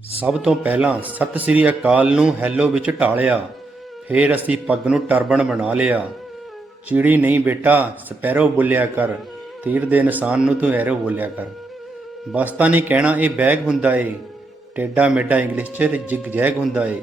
ਸਭ ਤੋਂ ਪਹਿਲਾਂ ਸਤਿ ਸ੍ਰੀ ਅਕਾਲ ਨੂੰ ਹੈਲੋ ਵਿੱਚ ਢਾਲਿਆ ਫੇਰ ਅਸੀਂ ਪੱਗ ਨੂੰ ਟਰਬਨ ਬਣਾ ਲਿਆ। ਚਿੜੀ ਨਹੀਂ ਬੇਟਾ, ਸਪੈਰੋ ਬੋਲਿਆ ਕਰ, ਤੀਰ ਦੇ ਨਿਸ਼ਾਨ ਨੂੰ ਤੂੰ ਐਰੋ ਬੋਲਿਆ ਕਰ। ਬਸ ਤਾਂ ਨਹੀਂ ਕਹਿਣਾ ਇਹ ਬੈਗ ਹੁੰਦਾ ਏ, ਟੇਡਾ ਮੇਡਾ ਇੰਗਲਿਸ਼ 'ਚ ਜਿਗ ਜੈਗ ਹੁੰਦਾ ਏ।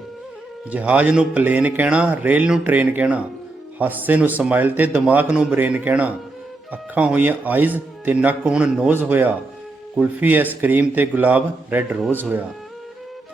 ਜਹਾਜ਼ ਨੂੰ ਪਲੇਨ ਕਹਿਣਾ, ਰੇਲ ਨੂੰ ਟ੍ਰੇਨ ਕਹਿਣਾ, ਹਾਸੇ ਨੂੰ ਸਮਾਈਲ ਤੇ ਦਿਮਾਗ ਨੂੰ ਬ੍ਰੇਨ ਕਹਿਣਾ, ਅੱਖਾਂ ਹੋਈਆਂ ਆਈਜ਼ ਤੇ ਨੱਕ ਹੁਣ ਨੋਜ਼ ਹੋਇਆ, ਕੁਲਫੀ ਆਈਸਕ੍ਰੀਮ ਤੇ ਗੁਲਾਬ ਰੈੱਡ ਰੋਜ਼ ਹੋਇਆ।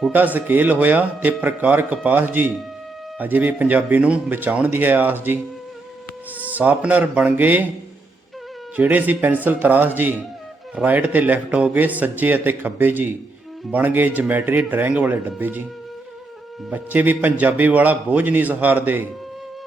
ਫੂਟਾ ਸਕੇਲ ਹੋਇਆ ਤੇ ਪ੍ਰਕਾਰ ਕਪਾਸ ਜੀ। ਅਜੇ ਵੀ ਪੰਜਾਬੀ ਨੂੰ ਬਚਾਉਣ ਦੀ ਹੈ ਆਸ ਜੀ। ਸਾਪਨਰ ਬਣ ਗਏ, ਜਿਹੜੇ ਸੀ ਪੈਨਸਲ ਤਰਾਸ ਜੀ। ਰਾਈਟ ਤੇ ਲੈਫਟ ਹੋ ਗਏ ਸੱਜੇ ਅਤੇ ਖੱਬੇ ਜੀ। ਬਣ ਗਏ ਜਿਓਮੈਟਰੀ ਡਰਾਇੰਗ ਵਾਲੇ ਡੱਬੇ ਜੀ। ਬੱਚੇ ਵੀ ਪੰਜਾਬੀ ਵਾਲਾ ਬੋਝ ਨਹੀਂ ਸਹਾਰਦੇ,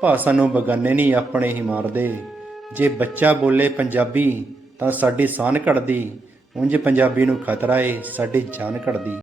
ਭਾਸ਼ਾ ਨੂੰ ਬਗਾਨੇ ਨਹੀਂ ਆਪਣੇ ਹੀ ਮਾਰਦੇ। ਜੇ ਬੱਚਾ ਬੋਲੇ ਪੰਜਾਬੀ, ਤਾਂ ਸਾਡੀ ਸਾਨ ਘੜਦੀ। ਉਂਝ ਪੰਜਾਬੀ ਨੂੰ ਖਤਰਾ ਏ, ਸਾਡੀ ਜਾਨ ਘੜਦੀ।